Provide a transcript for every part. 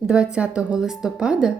20 листопада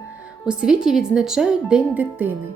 у світі відзначають День дитини.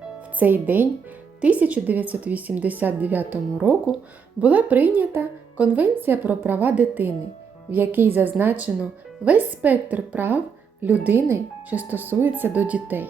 В цей день 1989 року була прийнята Конвенція про права дитини, в якій зазначено весь спектр прав людини, що стосується до дітей.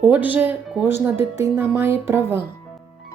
Отже, кожна дитина має права.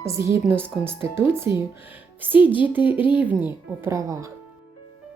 Згідно з Конституцією, всі діти рівні у правах.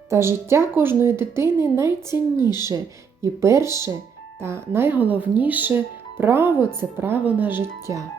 Та життя кожної дитини найцінніше і перше та найголовніше право це право на життя.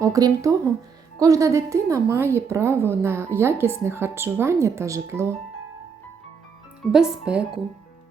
Окрім того, кожна дитина має право на якісне харчування та житло, безпеку,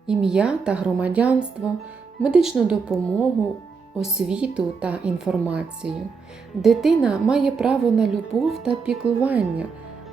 ім'я та громадянство, медичну допомогу, освіту та інформацію. Дитина має право на любов та піклування,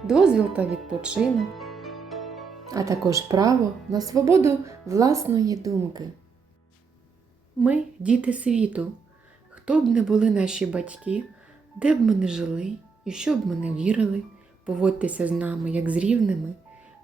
дозвіл та відпочинок, а також право на свободу власної думки. Ми діти світу. Хто б не були наші батьки, де б ми не жили і що б ми не вірили, поводьтеся з нами як з рівними.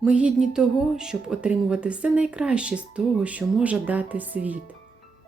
Ми гідні того, щоб отримувати все найкраще з того, що може дати світ.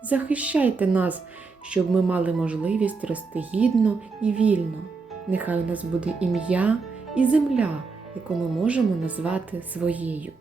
Захищайте нас, щоб ми мали можливість рости гідно і вільно. Нехай у нас буде ім'я і земля, яку ми можемо назвати своєю.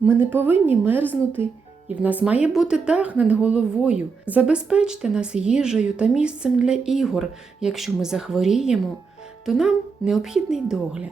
Ми не повинні мерзнути, і в нас має бути дах над головою. Забезпечте нас їжею та місцем для ігор. Якщо ми захворіємо, то нам необхідний догляд.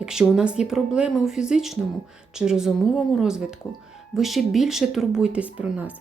Якщо у нас є проблеми у фізичному чи розумовому розвитку, ви ще більше турбуйтесь про нас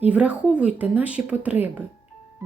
і враховуйте наші потреби.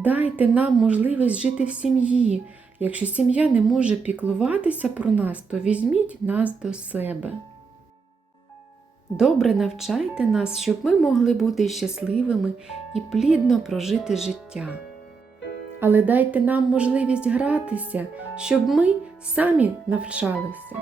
Дайте нам можливість жити в сім'ї. Якщо сім'я не може піклуватися про нас, то візьміть нас до себе. Добре навчайте нас, щоб ми могли бути щасливими і плідно прожити життя. Але дайте нам можливість гратися, щоб ми самі навчалися.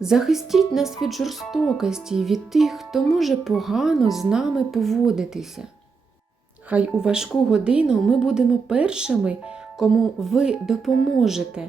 Захистіть нас від жорстокості, від тих, хто може погано з нами поводитися. Хай у важку годину ми будемо першими, кому ви допоможете.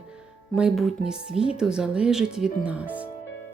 Майбутнє світу залежить від нас.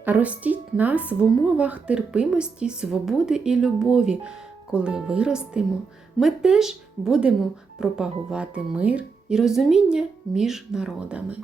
Ростіть нас в умовах терпимості, свободи і любові. Коли виростемо, ми теж будемо пропагувати мир і розуміння між народами.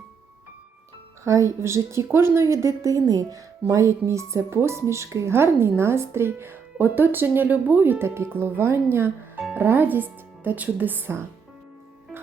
Хай в житті кожної дитини мають місце посмішки, гарний настрій, оточення любові та піклування, радість та чудеса.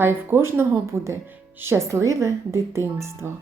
Хай в кожного буде щасливе дитинство.